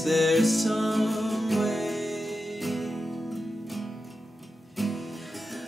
Is there some way?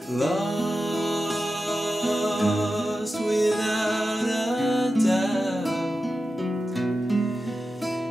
Lost without a doubt.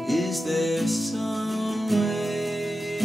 Is there some way?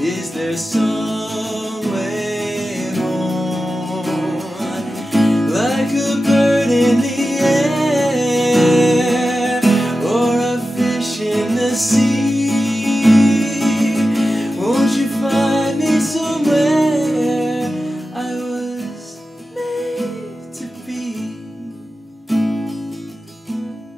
Is there some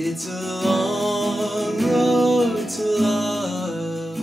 It's a long road to love.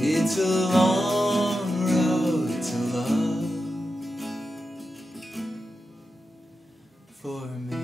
It's a long road to love for me.